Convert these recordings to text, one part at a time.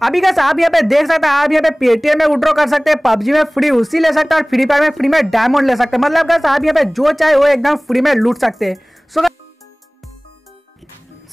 अभी कैसे आप यहाँ पे देख सकते हैं, आप यहाँ पे पेटीएम में विड्रॉ कर सकते हैं पबजी में फ्री उसी ले सकते हैं और फ्री फायर में फ्री में डायमंड ले सकते हैं। मतलब कैसे आप यहाँ पे जो चाहे वो एकदम फ्री में लूट सकते हैं।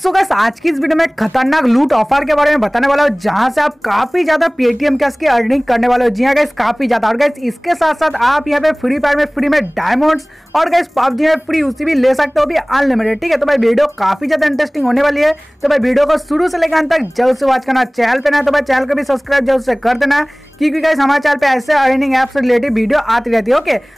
सो सो गैस आज की इस वीडियो में खतरनाक लूट ऑफ़र के बारे में बताने वाला हूँ, जहाँ से आप काफ़ी ज़्यादा पेटीएम कैश की अर्निंग करने वाले हो। जी हाँ गैस काफ़ी ज़्यादा। और गैस इसके साथ साथ आप यहाँ पे फ्री फायर में फ्री में डायमंड्स और गैस पबजी में फ्री उसी भी ले सकते हो भी अनलिमिटेड ठीक है? तो भाई वीडियो काफ़ी ज़्यादा इंटरेस्टिंग होने वाली है। तो भाई वीडियो को शुरू से लेकर अंत तक जल्द से वॉच करना। चैनल पे ना तो भाई चैनल को भी सब्सक्राइब जल्द से कर देना, क्योंकि गाइस हमारे चैनल पे ऐसे अर्निंग ऐप से रिलेटेड वीडियो आती रहती है ओके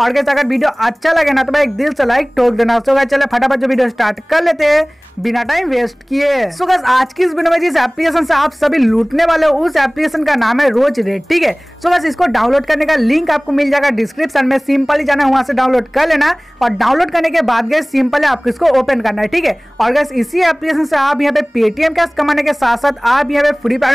और गैस अगर वीडियो अच्छा लगे ना तो भाई, एक दिल से लाइक ठोक देना। चले फटाफट जो वीडियो स्टार्ट कर लेते हैं। बिना टाइम वेस्ट किए। सो so आज की इस वीडियो में जिस एप्लीकेशन से आप सभी लूटने वाले हो, उस एप्लीकेशन का नाम है रोज रेट, ठीक है? सो बस इसको डाउनलोड करने का लिंक आपको मिल जाएगा डिस्क्रिप्शन में। सिंपली जाना वहाँ से डाउनलोड कर लेना। और डाउनलोड करने के बाद गए सिंपली आपको इसको ओपन करना है, ठीक है? और गैस इसी एप्लीकेशन से आप यहाँ पे पेटीएम कैश कमाने के साथ साथ आप यहाँ पे फ्री फायर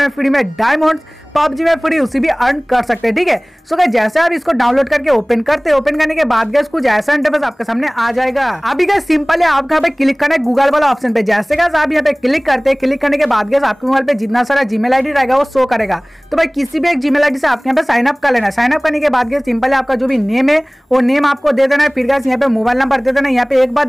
में फ्री में डायमंड पबजी में फ्री उसी भी अर्न कर सकते हैं, ठीक है? सो गैस जैसे आप इसको डाउनलोड करके ओपन करते ओपन करने के बाद गैस कुछ ऐसा इंटरफेस आपके सामने आ जाएगा। अभी गैस सिंपली आपको यहाँ पे क्लिक करना है गूगल वाला ऑप्शन पे। जैसे गैस आप यहाँ पे क्लिक करते हैं क्लिक करने के बाद गैस आपके मोबाइल पे जितना सारा जीमेल आईडी रहेगा, वो शो करेगा। तो भाई, किसी भी एक जीमेल आईडी से आपके यहाँ पे साइन अप कर लेना साइन अप करने के बाद गैस सिंपली आपका जो भी नेम है, वो नेम आपको दे देना है। फिर गैस यहाँ पे मोबाइल नंबर दे देना यहाँ पे एक बात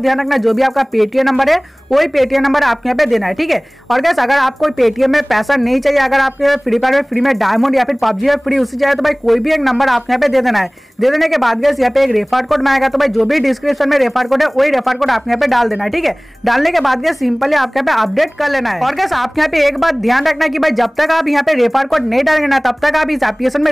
ध्यान रखना जो भी आपका पेटीएम नंबर है, वही पेटीएम नंबर आपके यहाँ पे देना है, ठीक है? और गैस अगर आपको पेटीएम में पैसा नहीं चाहिए, अगर आपके फ्री फायर में फ्री में डायमंड या फिर पबजी में फ्री उसी चाहिए तो भाई कोई भी एक नंबर आपको यहाँ पे दे देना है। दे देने के बाद गैस यहाँ पे एक रेफर कोड में आएगा तो भाई जो भी डिस्क्रिप्शन में रेफर कोड है, वही रेफर कोड आपके यहाँ पे डाल देना है, ठीक है? डालने के बाद गैस सिंपली आपके यहाँ पे अपडेट कर लेना है। और गैस आपके यहाँ पे एक बात ध्यान रखना है कि भाई जब तक आप यहाँ पे रेफर कोड नहीं डालेंगे ना, तब तक आप इस एप्लीकेशन में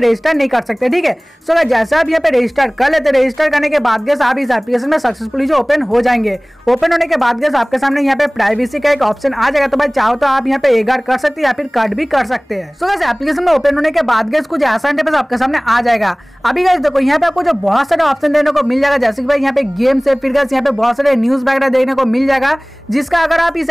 रजिस्टर नहीं कर सकते, ठीक है? सो जैसे आप यहाँ पे रजिस्टर कर लेते रजिस्टर करने के बाद गैस आप इस एप्लीकेशन में सक्सेसफुली जो ओपन हो जाएँगे। ओपन होने के बाद गैस आपके सामने यहाँ पे प्राइवेसी का एक ऑप्शन आ जाएगा तो भाई चाहो तो आप यहाँ पे एगार कर सकते हैं या फिर कट भी कर सकते हैं। सो गैस एप्लीकेशन में ओपन होने के बाद गैस कुछ ऐसा इंटरफेस आपके सामने आ जाएगा। अभी गैस देखो, यहाँ पे आपको जो बहुत सारे ऑप्शन देने को मिल जाएगा, जैसे कि भाई यहाँ पे गेम से फिर गैस यहाँ पे बहुत सारे न्यूज़ वगैरह देखने को मिल जाएगा, जिसका अगर आप इस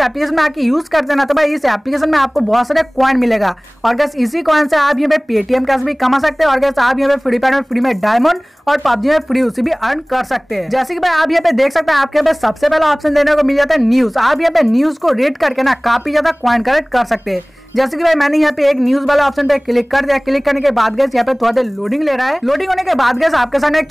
एप्लीकेशन में आके यूज़ करते ना तो भाई इस एप्लीकेशन में आपको बहुत सारे कॉइन मिलेगा। और गैस इसी कॉइन से आप यहाँ पे पेटीएम कैश भी कमा सकते हैं, और गैस आप यहाँ पे फ्री फायर में फ्री में डायमंड और पबजी में फ्री उसी भी अर्न कर सकते हैं। जैसे कि भाई आप यहाँ पे देख सकते हैं, आपके यहाँ पे सबसे पहला ऑप्शन देने को मिल जाता है न्यूज़ आप यहाँ पे न्यूज़ को रीड करके ना काफ़ी ज़्यादा कॉइन कलेक्ट कर सकते हैं। जैसे कि भाई मैंने यहाँ पे एक न्यूज़ वाला ऑप्शन पे क्लिक कर दिया। क्लिक करने के बाद गैस यहाँ पे थोड़ा देर लोडिंग ले रहा है। लोडिंग होने के बाद गैस आपके सामने एक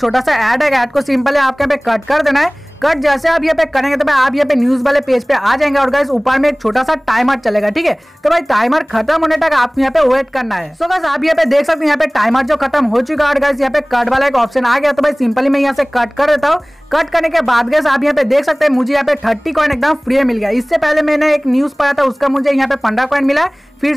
छोटा सा एड है। एड को सिंपल है, आपके यहाँ पे कट कर देना है। कट जैसे आप यहाँ पे करेंगे तो भाई आप यहाँ पे न्यूज़ वाले पेज पे आ जाएँगे और गाइस ऊपर में एक छोटा सा टाइमर चलेगा, ठीक है? तो भाई टाइमर खत्म होने तक आपको यहाँ पे वेट करना है। सो गाइस आप यहाँ पे देख सकते हैं, यहाँ पे टाइमर जो खत्म हो चुका है और गाइस यहाँ पे कट वाला एक ऑप्शन आ गया। तो भाई सिंपली मैं यहाँ से कट कर देता हूँ। कट करने के बाद गैस आप यहाँ पे देख सकते हैं, मुझे यहाँ पे थर्टी कॉइन एकदम फ्री मिल गया। इससे पहले मैंने एक न्यूज़ पढ़ा था, उसका मुझे यहाँ पे पंद्रह कॉइन मिला फिर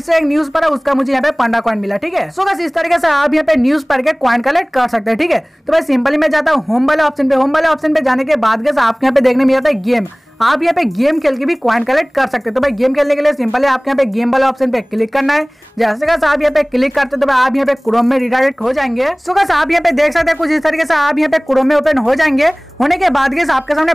से एक न्यूज़ पढ़ा उसका मुझे यहाँ पे पंडा कॉइन मिला, ठीक है? सो बस इस तरीके से आप यहाँ पे न्यूज़ पढ़ के कॉइन कलेक्ट कर सकते हैं, ठीक है? तो भाई सिंपली मैं जाता हूँ होम वाले ऑप्शन पे होम वाले ऑप्शन पे जाने के बाद के आपके यहाँ पे देखने मिल जाता है गेम आप यहाँ पे गेम खेल के भी कॉइन कलेक्ट कर सकते हैं तो भाई गेम खेलने के लिए सिंपल है आपके यहाँ पे गेम वाले ऑप्शन पे क्लिक करना है जैसे कैसे आप यहाँ पे क्लिक करते तो भाई आप यहाँ पे क्रोम में रिडायरेक्ट हो जाएँगे सो कैसे आप यहाँ पे देख सकते हैं कुछ इस तरीके से आप यहाँ पे क्रोम में ओपन हो जाएँगे होने के बाद गैस आपके सामने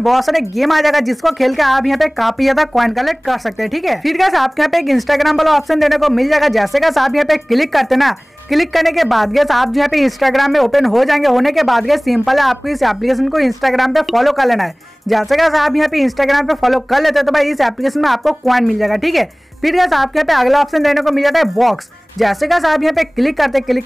बहुत सारे गेम आ जाएगा जिसको खेल के आप यहाँ पे काफ़ी ज़्यादा कॉइन कलेक्ट कर सकते हैं ठीक है फिर कैसे आपके यहाँ पे एक इंस्टाग्राम वाला ऑप्शन देने को मिल जाएगा जैसे कैसे आप यहाँ पे क्लिक करते ना क्लिक करने के बाद गैस आप जो यहाँ पे इंस्टाग्राम में ओपन हो जाएँगे होने के बाद गैस सिंपल है आपको इस एप्लीकेशन को इंस्टाग्राम पे फॉलो कर लेना है जैसे कैसे आप यहाँ पे इंस्टाग्राम पे फॉलो कर लेते हैं तो भाई इस एप्लीकेशन में आपको कॉइन मिल जाएगा, ठीक है? फिर गैस आपके यहाँ पे अगला ऑप्शन देने को मिल जाता है बॉक्स जैसे का आप यहाँ पे क्लिक करते हैं क्लिक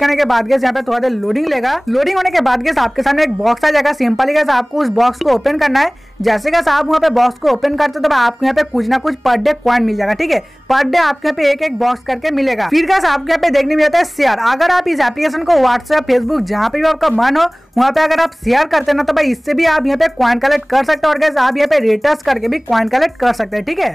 करने के बाद गैस यहाँ पे थोड़ा देर लोडिंग लेगा। लोडिंग होने के बाद गैस आपके सामने एक बॉक्स आ जाएगा। सिंपली गैस आपको उस बॉक्स को ओपन करना है। जैसे कैसे आप वहाँ पे बॉक्स को ओपन करते तो आपको यहाँ पे कुछ ना कुछ पर डे कॉइन मिल जाएगा, ठीक है? पर डे आपके यहाँ पे एक एक बॉक्स करके मिलेगा। फिर कैसे आपके यहाँ पे देखने में आता है शेयर अगर आप इस एप्लीकेशन को व्हाट्सएप फेसबुक जहाँ पे भी आपका मन हो वहाँ पे अगर आप शेयर करते ना तो भाई इससे भी आप यहाँ पे क्वाइन कलेक्ट कर सकते हैं और गैस आप यहाँ पे रेटर्स करके भी क्वाइन कलेक्ट कर सकते हैं, ठीक है?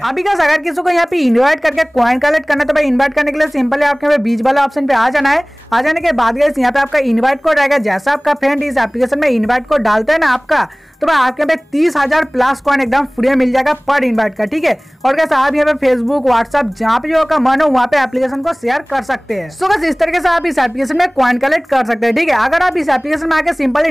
अभी गैस अगर किसी को यहाँ पे इन्वाइट करके क्वाइन कलेक्ट करना तो भाई इन्वाइट करने के लिए सिंपल है, आपके यहाँ पे बीच वाला ऑप्शन पे आ जाना है। आ जाने के बाद गैस यहाँ पे आपका इन्वाइट कोड रहेगा। जैसा आपका फ्रेंड इस एप्लीकेशन में इन्वाइट कोड डालते हैं ना आपका तो भाई, आपके यहाँ पे तीस हज़ार प्लस कॉइन एकदम फ्री में मिल जाएगा पर इन्वाइट का ठीक है? और कैसे आप यहाँ पे फेसबुक व्हाट्सअप जहाँ पे जो का मन हो, वहाँ पे एप्लीकेशन को शेयर कर सकते हैं। सो बस इस तरीके से आप इस एप्लीकेशन में कॉइन कलेक्ट कर सकते हैं, ठीक है? अगर आप इस एप्लीकेशन में आके सिंपली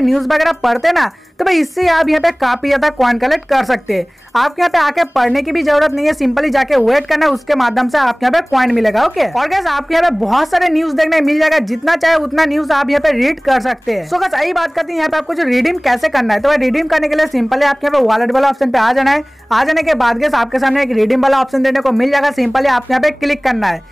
न्यूज़ वगैरह पढ़ते ना तो भाई, इससे आप यहाँ पे काफ़ी ज़्यादा कॉइन कलेक्ट कर सकते हैं। आपके यहाँ पे आके पढ़ने की भी ज़रूरत नहीं है सिंपली जाके वेट करना, उसके माध्यम से आपके यहाँ पे कॉइन मिलेगा ओके और गैस आपके यहाँ पे बहुत सारे न्यूज़ देखने मिल जाएगा, जितना चाहे उतना न्यूज़ आप यहाँ पे रीड कर सकते हैं। सो गैस यही बात करते हैं, यहाँ पे आपको जो रिडीम कैसे करना है तो रिडीम करने के लिए सिंपली आपके यहाँ पे वॉलेट वाला ऑप्शन पे आ जाना है। आ जाने के बाद गैस आपके सामने एक रिडीम वाला ऑप्शन देने को मिल जाएगा। सिंपली आपके यहाँ पे क्लिक करना है।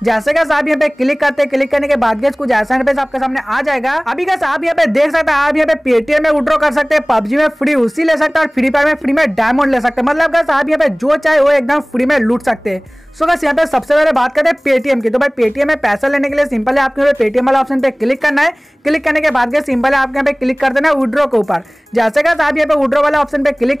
जैसे गैस आप यहाँ पे क्लिक करते हैं, क्लिक करने के बाद गैस कुछ ऐसा इंटरफेस आपके सामने आ जाएगा। अभी गैस आप यहाँ पे देख सकते हैं, आप यहाँ पे पेटीएम में विड्रॉ कर सकते हैं, पबजी में फ्री उसी ले सकते हैं और फ्री फायर में फ्री में डायमंड ले सकते हैं। मतलब गैस आप यहाँ पे जो चाहे वो एकदम फ्री में लूट सकते हैं। सो बस यहाँ पे सबसे पहले बात करते हैं पेटीएम की। तो भाई पेटीएम में पैसा लेने के लिए सिंपल है, आपके यहाँ पे पेटीएम वाला ऑप्शन पे क्लिक करना है। क्लिक करने के बाद सिंपल है, आपके यहाँ पे क्लिक कर देना विड्रॉ के ऊपर। जैसे का आप यहाँ पे विड्रॉ वाला ऑप्शन पे क्लिक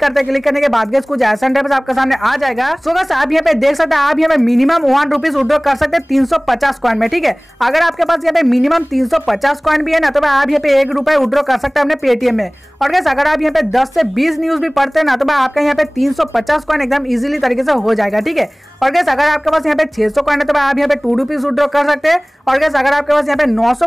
करते क्लिक करने के बाद कुछ ऐसा इंटरफेस आपके सामने आ जाएगा। सो बस आप यहाँ पे देख सकते हैं, आप यहाँ पे मिनिमम वन रुपीज़ विड्रॉ कर सकते हैं तीन सौ पचास कॉइन में, ठीक है? अगर आपके पास यहाँ पे मिनिमम तीन सौ पचास कॉइन भी है ना तो भाई आप यहाँ पे एक रुपए विड्रॉ कर सकते हैं अपने पेटीएम में। और गैस अगर आप यहाँ पे दस से बीस न्यूज़ भी पढ़ते हैं ना तो भाई आपका यहाँ पे तीन सौ पचास कॉइन एकदम इजिली तरीके से हो जाएगा, ठीक है? और गैस अगर आपके पास यहाँ पे छह सौ कॉइन है तो भाई आप यहाँ पे टू रुपीज़ विड्रॉ कर सकते हैं। और गैस अगर आपके पास यहाँ पे नौ सौ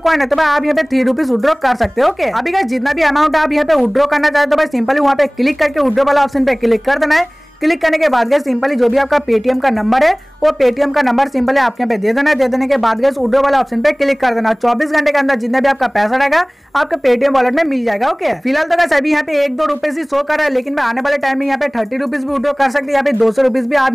कॉइन है तो भाई आप यहाँ पे थ्री रुपीज़ विड्रॉ कर सकते हैं ओके अभी जितना भी अमाउंट आप यहाँ पे विड्रॉ करना चाहते हो तो भाई सिंपली वहाँ पे क्लिक करके विड्रॉ वाला ऑप्शन पे क्लिक कर देना है। क्लिक करने के बाद गए सिंपली जो भी आपका पेटीएम का नंबर है, वो पेटीएम का नंबर सिंपली आपके यहाँ पे दे देना है। दे देने के बाद गए उडो वाला ऑप्शन पे क्लिक कर देना। चौबीस घंटे के अंदर जितना भी आपका पैसा रहेगा, आपके पेटीएम वॉलेट में मिल जाएगा, ओके? फ़िलहाल तो कैसे अभी यहाँ पे एक दो रुपए से शो कर रहा है, लेकिन मैं आने वाले टाइम में यहाँ पे थर्टी रुपीज़ भी उड्रो कर सकते हैं, यहाँ पे दो सौ रुपीज़ भी आप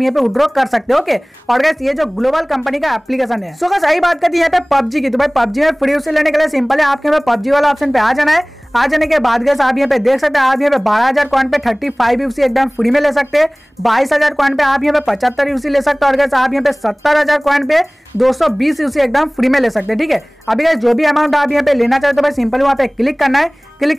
यहाँ पे उड्रो कर सकते ओके? और गैस, ये जो ग्लोबल कंपनी का एप्लीकेशन है। सो सही बात करती है यहाँ पे पबजी की। तो भाई, पबजी में फ्री उसे लेने के लिए सिंपल है आपके यहाँ पे पबजी वाला ऑप्शन पे आ जाना है। आ जाने के बाद गैस आप यहाँ पे देख सकते हैं, आप यहाँ पे बारह हज़ार कॉइन पे थर्टी फाइव यूसी एकदम फ्री में ले सकते हैं। बाईस हज़ार कॉइन पे आप यहाँ पे पचहत्तर यूसी ले सकते हैं और गैस आप यहाँ पे सत्तर हज़ार कॉइन पे 220 यूसी एकदम फ्री में ले सकते हैं, ठीक है? अभी जो भी अमाउंट आप यहाँ पे लेना चाहते हो भाई सिंपली वहाँ पे क्लिक करना है। क्लिक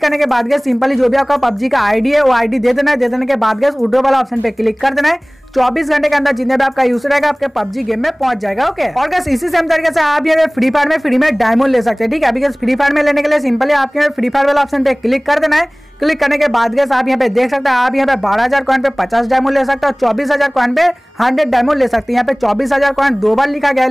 करने के बाद गैस सिंपली जो भी आपका पबजी का आईडी है, वो आईडी दे देना है। दे देने के बाद गैस उड्रो वाला ऑप्शन पे क्लिक कर देना है। चौबीस घंटे के अंदर जितने भी आपका यूज़ रहेगा, आपके पबजी गेम में पहुँच जाएगा ओके और गैस इसी सेम तरीके से आप ये फ्री फायर में फ्री में डायमंड ले सकते हैं, ठीक है? अभी गैस फ्री फायर में लेने के लिए सिंपली आपके फ्री फायर वाला ऑप्शन पे क्लिक कर देना है। क्लिक करने के बाद गैस आप यहाँ पे देख सकते हैं, आप यहाँ पे बारह हज़ार कॉइन पे पचास डायमंड ले सकते हैं चौबीस हज़ार कॉइन पे हंड्रेड डायमंड ले सकते हैं। यहाँ पे चौबीस हज़ार कॉइन दो बार लिखा गया है,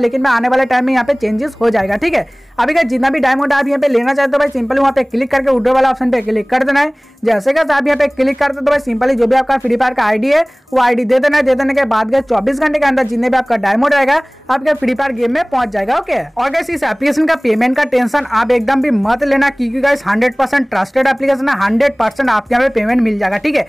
लेकिन मैं आने वाले टाइम में यहाँ पे चेंजेस हो जाएगा, ठीक है? अभी क्या जितना भी डायमंड आप यहाँ पे लेना चाहते हो भाई सिंपली वहाँ पे क्लिक करके उडो वाला ऑप्शन पे क्लिक कर देना है। जैसे का आप यहाँ पे क्लिक करते तो भाई सिंपली जो भी आपका फ्री फायर का आईडी है, वो आईडी दे देना है। दे देने के बाद गए चौबीस घंटे के अंदर जितने भी आपका डायमंड रहेगा, आपके फ्री फायर गेम में पहुँच जाएगा ओके और गैस इस एप्लीकेशन का पेमेंट का टेंशन आप एकदम भी मत लेना, क्योंकि हंड्रेड परसेंट ट्रस्टेड एप्लीकेशन है हंड्रेड परसेंट आपके यहाँ पे पेमेंट मिल जाएगा, ठीक है?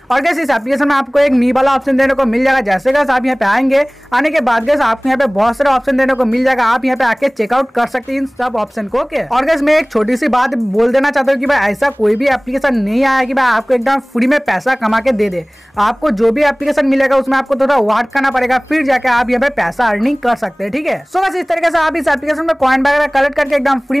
और गैस इस एप्लीकेशन में आपको एक मी वाला ऑप्शन देने को मिल जाएगा। जैसे गैस आप यहाँ पे आएँगे, आने के बाद गैस आपको यहाँ पे बहुत सारे ऑप्शन देने को मिल जाएगा। आप यहाँ पे आके चेकआउट कर सकते हैं इन सब ऑप्शन को ओके और गैस मैं एक छोटी सी बात बोल देना चाहता हूँ कि भाई, ऐसा कोई भी एप्लीकेशन नहीं आया कि भाई, आपको एकदम फ्री में पैसा कमा के दे दे। आपको जो भी एप्लीकेशन मिलेगा, उसमें आपको थोड़ा वर्क करना पड़ेगा। फिर जाके आप यहाँ पे पैसा अर्निंग कर सकते हैं, ठीक है? सो बस इस तरीके से आप इस एप्लीकेशन में कॉइन वगैरह कलेक्ट करके एकदम फ्री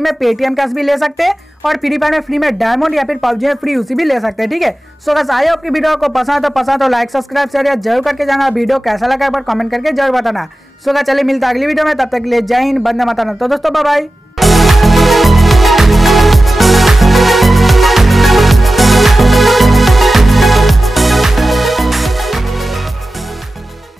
में पेटीएम कैश भी ले सकते हैं और फ्री फायर में फ्री में डायमंड या फिर पबजी में फ्री उसी भी ले सकते हैं, ठीक है? सो बस आइए आपकी वीडियो को पसंद तो पसंद तो लाइक सब्सक्राइब शेयर या ज़रूर करके जाना। वीडियो कैसा लगा एक बार कमेंट करके ज़रूर बताना। सो चलिए मिलता अगली वीडियो में, तब तक के लिए जय हिंद बंदे माता तो दोस्तों बाय